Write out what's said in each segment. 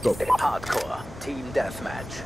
Go. Hardcore Team Deathmatch.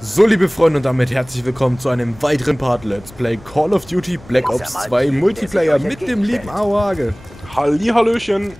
So, liebe Freunde, und damit herzlich willkommen zu einem weiteren Part Let's Play Call of Duty Black Ops 2 Multiplayer mit dem lieben Auage. Hallihallöchen.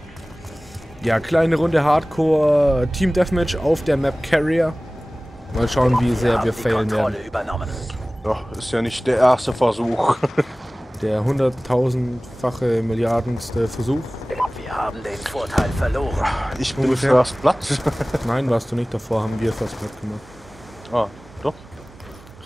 Ja, kleine Runde Hardcore Team Deathmatch auf der Map Carrier. Mal schauen, wie sehr wir failen werden. übernommen. Ja, ist ja nicht der erste Versuch. Der hunderttausendfache, milliardenste Versuch. Wir haben den Vorteil verloren. Ich bin Ungefähr. First Blood. Nein, warst du nicht. Davor haben wir First Blood gemacht. ah, doch.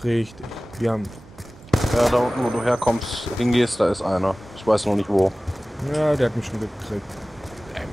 Richtig. Wir haben... Ja, da unten, wo du herkommst, hingehst, da ist einer. Ich weiß noch nicht wo. Ja, der hat mich schon gekriegt. Damn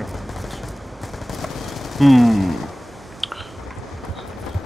it.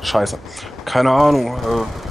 Scheiße. Keine Ahnung. Äh,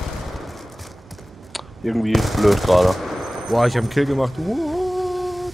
irgendwie blöd gerade. Boah, ich habe einen Kill gemacht. What?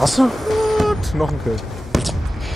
Hast du? What? Noch ein Kill.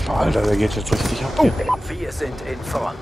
Alter, der geht jetzt richtig ab. hier. Wir sind in Front.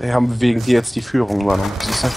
Wir haben wegen dir jetzt die Führung übernommen. Siehst du?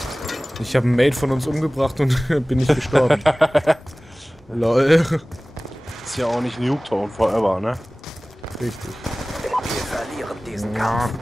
Ich habe einen Mate von uns umgebracht und bin nicht gestorben. Lol. Ist ja auch nicht Nuketown forever, ne? Richtig. Wir verlieren diesen Ja. Kampf.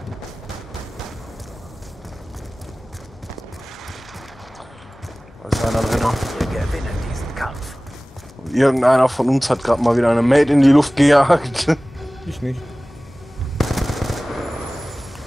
Ist einer drin. Wir gewinnen diesen Kampf. Irgendeiner von uns hat gerade mal wieder eine Mate in die Luft gejagt. Ich nicht.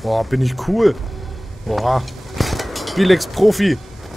Boah, bin ich cool. Boah. Spielex Profi.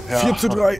Ja. 4 zu 3. Oi.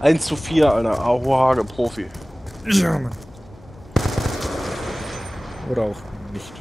1 zu 4, Alter. Ahuage Profi. Ja, Mann. Oder auch nicht.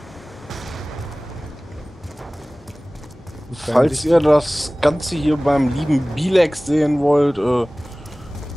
Falls ihr das Ganze hier beim lieben Bilex sehen wollt, äh,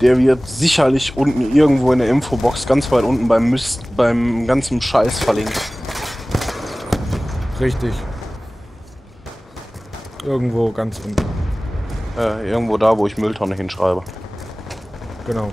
der wird sicherlich unten irgendwo in der Infobox ganz weit unten beim Mist, beim ganzen Scheiß verlinkt. Richtig. Irgendwo ganz unten. Äh, irgendwo da, wo ich Mülltonne hinschreibe. Genau.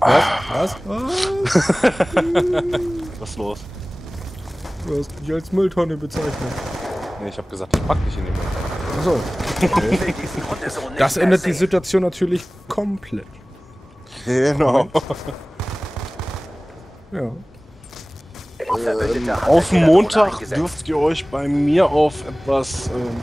Was? Was? Was? Was ist los? Du hast mich als Mülltonne bezeichnet. Nee, ich hab gesagt, ich pack dich in die Runde so Das ändert die. Situation natürlich komplett. Genau. Ja. Hat Auf Montag dürft ihr euch bei mir auf etwas ähm,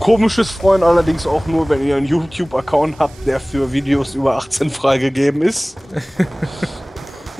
Komisches freuen, allerdings auch nur, wenn ihr einen YouTube-Account habt, der für Videos über 18 freigegeben ist.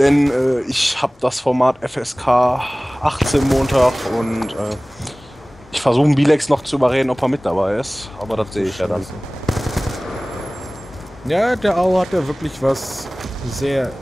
Denn äh, ich habe das Format FSK 18 Montag und äh, ich versuche Bilex noch zu überreden, ob er mit dabei ist. Aber das sehe ich ja dann. Ja, der Au hat ja wirklich was sehr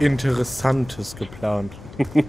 Interessantes geplant. Bin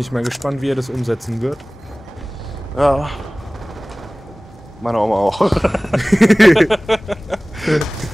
ich mal gespannt, wie er das umsetzen wird. Ja. Meine Oma auch.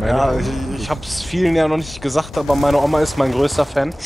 Meine Ja, Au- ich, ich habe es vielen ja noch nicht gesagt, aber meine Oma ist mein größter Fan.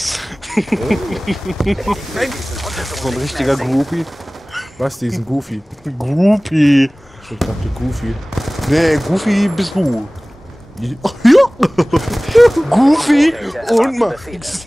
So ein richtiger. Groupie. Was, diesen Goofy? Groupie. Ich dachte Goofy. Nee, Goofy bist du. Ja! Goofy und Max.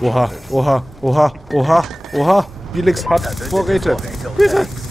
Oha, oha, oha, oha, oha. Bilix hat Vorräte. unterwegs.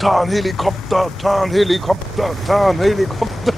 Tarnhelikopter, Tarnhelikopter, Tarnhelikopter.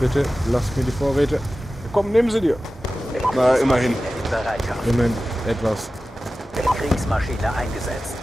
Bitte, lasst mir die Vorräte. Komm, nehmen sie dir. Na, immerhin. Immerhin etwas. Kriegsmaschine eingesetzt.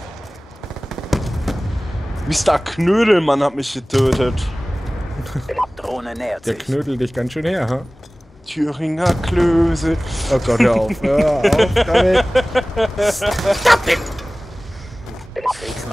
Mr. Knödelmann hat mich getötet. Drohne nähert Der knödelt dich ganz schön her, ha? Thüringer Klöße. Oh Gott, hör auf. Hör auf damit.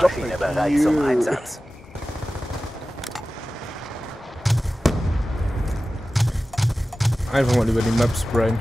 Kriegsmaschine bereit zum Einsatz. Einfach mal über die Map sprayen.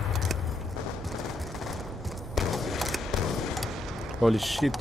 Holy shit.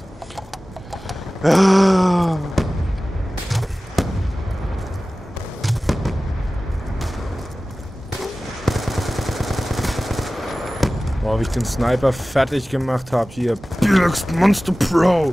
Boah, wie ich den Sniper fertig gemacht habe hier. Bilix Monster Pro.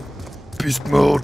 Beast Mode.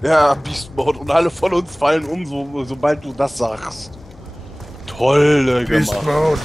Ja, Beast Mode. Und alle von uns fallen um, so, sobald du das sagst. Toll Beast gemacht. Mode.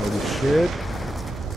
Holy shit.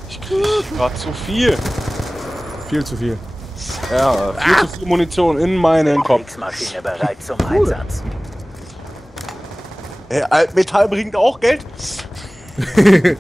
Ich krieg grad zu viel. Viel zu viel. Ja, viel zu viel Munition in meinen Kopf. Kriegsmaschine bereit zum Einsatz. Hey, Altmetall bringt auch Geld.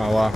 Aua.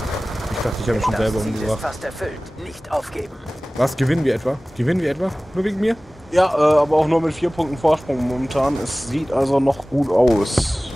Ich dachte, ich habe mich schon selber umgebracht. fast erfüllt. Nicht aufgeben. Was, gewinnen wir etwa? Gewinnen wir etwa? Nur wegen mir? Ja, äh, aber auch nur mit vier Punkten Vorsprung momentan. Es sieht also noch gut aus.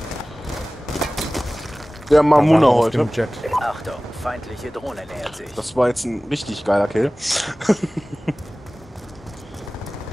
Der Mamuna heute. dem Jet. Achtung, feindliche Drohne nähert sich. Das war jetzt ein richtig geiler Kill.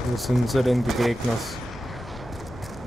Wo sind sie denn, die Gegner?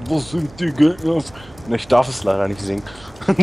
Wo sind die Gegner? Ne, Ich darf es leider nicht singen.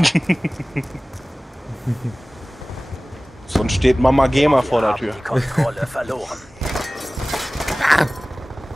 Sonst steht Mama Gamer vor der Tür. verloren.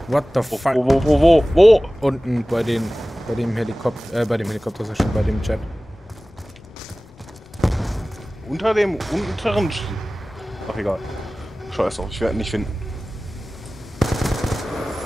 What the Wo, fuck? wo, wo, wo, wo, wo? Unten bei den, bei dem Helikopter, äh, bei dem Helikopter ist er schon, bei dem Jet. Unter dem unteren... Sch- Ach egal. Scheiß auf, ich werde ihn nicht finden.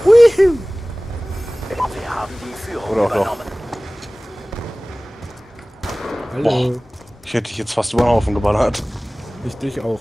Wir haben die Führung Oder auch doch. übernommen. Hallo. Ich hätte dich jetzt fast über den Haufen geballert. Ich dich auch.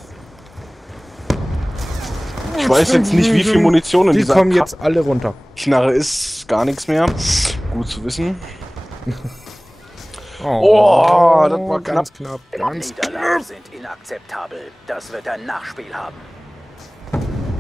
Ich weiß jetzt nicht, wie viel Munition in Die dieser kommen jetzt alle runter. Knarre ist. Gar nichts mehr. Gut zu wissen. Oh, das war ganz knapp. Ganz Niederlagen sind inakzeptabel. Das wird ein Nachspiel haben.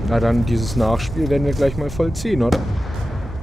Na dann, dieses Nachspiel werden wir gleich mal vollziehen, oder?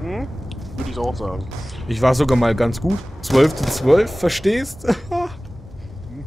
Würde ich auch sagen. Ich war sogar mal ganz gut. 12 zu 12, verstehst?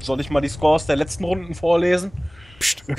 Soll ich mal die Scores der letzten Runden vorlesen? Psst.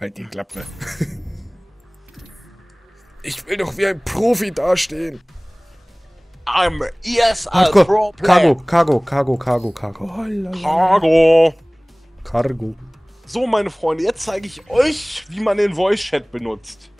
halt die Klappe. Ich will doch wie ein Profi dastehen. I'm ESL Cargo, Cargo, Cargo, Cargo, Cargo, Cargo. Oh. Cargo. Cargo. So, meine Freunde, jetzt zeige ich euch, wie man den Voice Chat benutzt.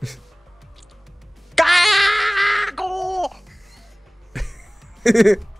Cargo.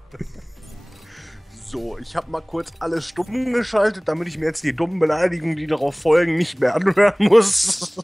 so, ich habe mal kurz alles stumm geschaltet, damit ich mir jetzt die dummen Beleidigungen, die darauf folgen, nicht mehr anhören muss.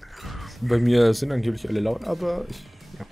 Bei mir sind angeblich alle laut, aber ich. Ja.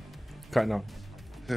Keine Ahnung.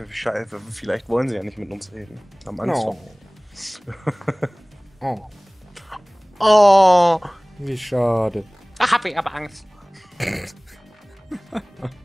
Scheiße, vielleicht wollen sie ja nicht mit uns reden. Haben Angst Oh. oh, vor. Oh. wie schade. Da hab ich aber Angst.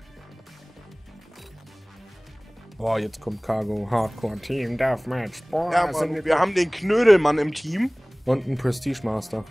Boah, jetzt kommt Cargo, Hardcore Team, Deathmatch. Boah, Ja, sind Mann, wir haben den Knödelmann im Team. Und ein Prestige Master.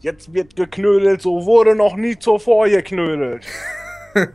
Jetzt wird geknödelt, so wurde noch nie zuvor geknödelt.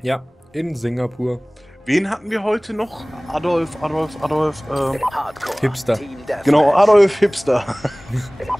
Ja, in Singapur. Wen hatten wir heute noch? Adolf, Adolf, Adolf, äh, Hardcore. Hipster. Genau, Adolf Hipster.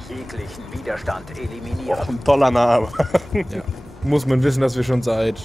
Jeglichen Widerstand Auch eliminieren. ein toller Name. Ja. Muss man wissen, dass wir schon seit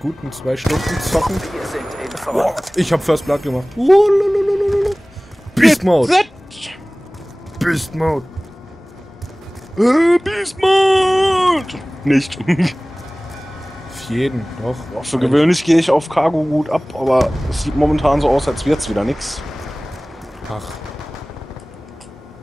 guten zwei Stunden zocken. Front. ich hab First Blood gemacht. Beast Mode. Beast Mode. Äh, Beast Mode! Nicht. Für jeden, doch. Für gewöhnlich gehe ich auf Cargo gut ab, aber es sieht momentan so aus, als wird's wieder nix. Ach.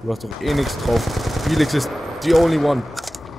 Du hast doch eh nichts drauf. Felix ist the only one.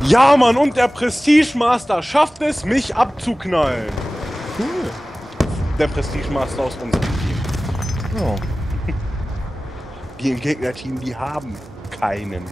Ja, Mann, und der Prestige Master schafft es, mich abzuknallen. Cool. Der Prestige Master aus unserem Team. Oh. Die im Gegnerteam, die haben keinen.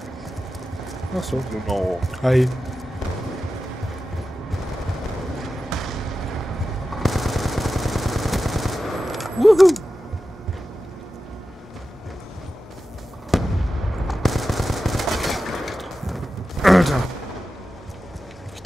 Ach so. Genau. Hi. Woohoo.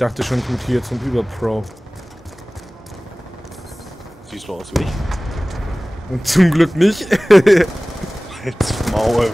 Dachte schon gut hier zum Überpro. Siehst du aus wie ich? Und zum Glück nicht. Jetzt Maul.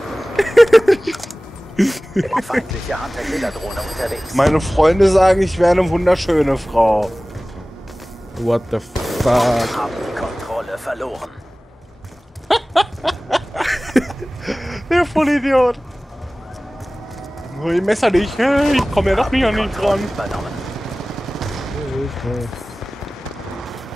Feindliche unterwegs. Meine Freunde sagen, ich wäre eine wunderschöne Frau. What the fuck? haben die Kontrolle verloren. Der Vollidiot. Nur ihr Messer nicht. Hey, ich komme ja doch nicht an ihn dran.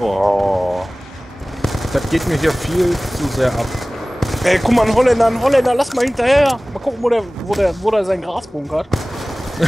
Oh. Das geht mir hier viel zu sehr ab. Ey, guck mal, ein Holländer, ein Holländer, lass mal hinterher. Mal gucken, wo der, wo der, wo der sein Gras bunkert.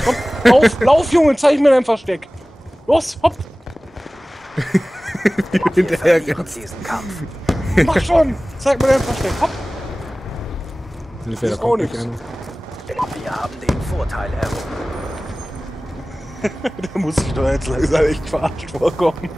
Komm, lauf, lauf, Junge, zeig mir dein Versteck. Los, hopp. Hinterher diesen Kampf. Mach schon! Zeig mir dein Versteck. Hopp! Hilfe, da Ist auch nix. einer. Wir haben den Vorteil errungen. Da muss ich doch jetzt langsam echt verarscht vorkommen.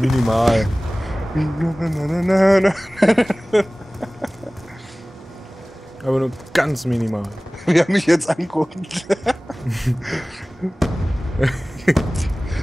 Minimal. Aber nur ganz minimal. Wie er mich jetzt anguckt.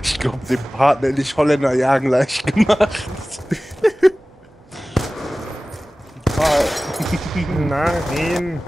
ich glaube, dem Partner nicht Holländer jagen leicht gemacht. Nein.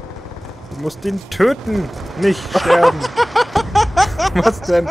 Du musst ihn töten, nicht sterben. Was denn?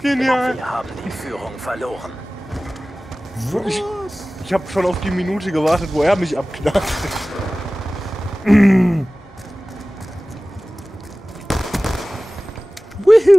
Genial. Wir haben die Führung verloren. Ich, ich habe schon auf die Minute gewartet, wo er mich abknallt. Woohoo!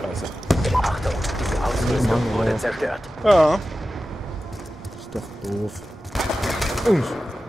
Scheiße. Achtung, diese Ausrüstung Mann, wurde oh. zerstört. Ja. Ist doch doof. Oh,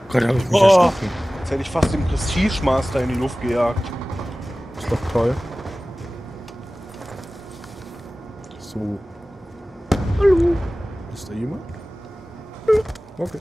Gerade habe ich mich Oh. erschrocken. Jetzt hätte ich fast den Prestige Master in die Luft gejagt. Ist doch toll. So. Hallo. Ist da jemand? Nö. Okay.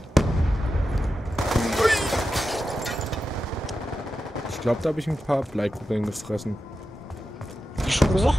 Ich glaube, da habe ich ein paar Bleikugeln gefressen. Wie schon gesagt,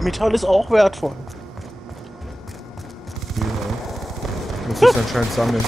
Metall ist auch wertvoll. Ja. Muss ich anscheinend sammeln.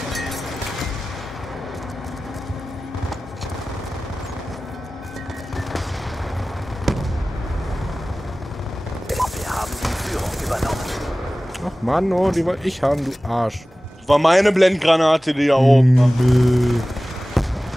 Mann, oh, die wollte ich haben, du Arsch. War meine Blendgranate, die da oben war.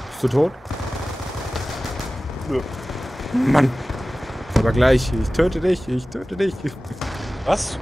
Bist du tot? Nö. Mann. Aber gleich, ich töte dich, ich töte dich. Was?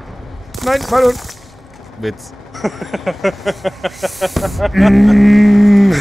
Nein, Ballon. Witz. Mm.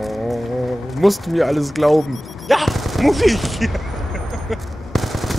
oh, musst du mir alles glauben. Ja, muss ich.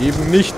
Eben nicht.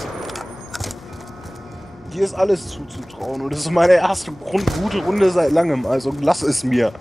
Dir ist alles zuzutrauen und das ist meine erste Grund gute Runde seit langem, also lass es mir.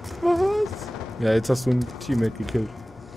Ja, jetzt hast du ein Teammate gekillt.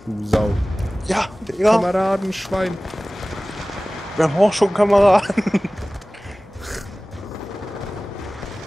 Du Sau. Ja, Digga, Kameraden, Schwein. wir haben auch schon Kameraden.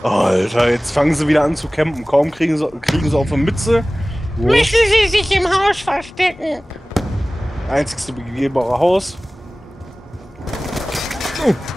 Alter, jetzt fangen sie wieder an zu campen. Kaum kriegen sie, kriegen sie auf eine Mütze. Müssen Sie sich im Haus verstecken? Einzigste begehbare Haus.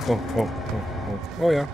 Oh, oh, oh, oh, oh. Ja.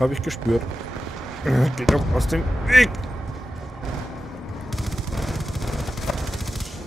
Habe ich gespürt. Geh doch aus dem Weg.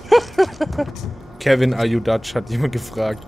Kevin, are you Dutch? Hat jemand gefragt.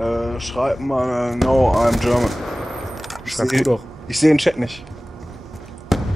Äh, schreib mal, no, I'm German. Schreib seh- du doch. Ich sehe den Chat nicht.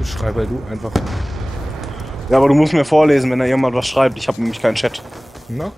Schreib halt du einfach. Ja, aber du musst mir vorlesen, wenn da jemand was schreibt. Ich habe nämlich keinen Chat. Na?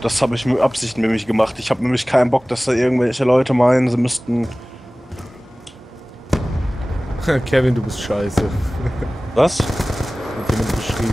Das habe ich mit Absicht nämlich gemacht. Ich habe nämlich keinen Bock, dass da irgendwelche Leute meinen, sie müssten. Kevin, du bist scheiße. Was? Hat jemand geschrieben.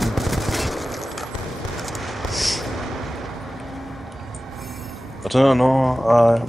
Warte, no, äh,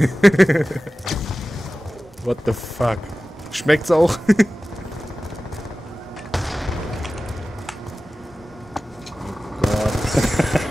What the fuck? Schmeckt's auch?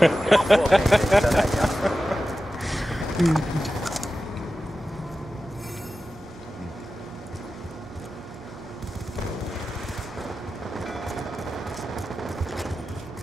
oh Gott. Vorräte in Bereitschaft.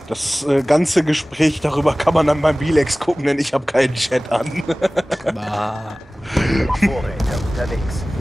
Das äh, ganze Gespräch darüber kann man dann beim Bilex gucken, denn ich habe keinen Chat an.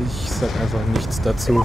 Ich sag einfach nichts dazu.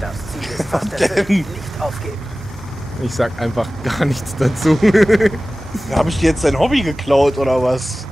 Ich sag einfach gar nichts dazu. habe ich dir jetzt dein Hobby geklaut oder was?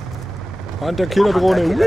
Hunter Killer Drohne.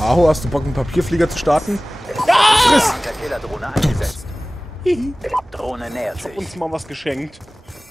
Aho, hast du Bock, einen Papierflieger zu starten? Hunter-Killer-Drohne eingesetzt. Drohne nähert sich. Uns mal was geschenkt.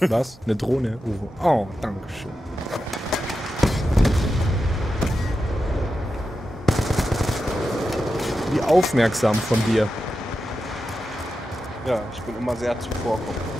Was? Eine Drohne? Oh, oh danke schön. Wie aufmerksam von dir. Ja, ich bin immer sehr zuvorkommend.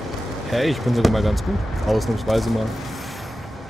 Hey, ich bin sogar mal ganz gut. Ausnahmsweise mal.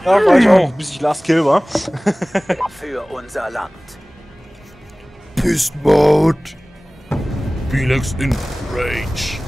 Da war ich auch, bis ich Last Kill war. Für unser Land. Pissed Mode. Felix in Rage.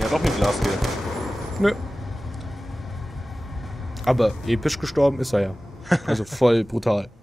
Ja, doch nicht Last Kill. Nö. Aber episch gestorben ist er ja. Also voll brutal.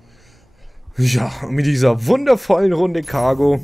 Ja, und mit dieser wundervollen Runde Cargo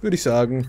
würde ich sagen,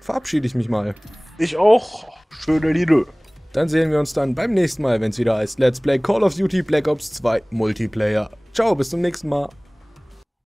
verabschiede ich mich mal. Ich auch. Schöne Liebe. Dann sehen wir uns dann beim nächsten Mal, wenn es wieder heißt Let's Play Call of Duty Black Ops 2 Multiplayer. Ciao, bis zum nächsten Mal.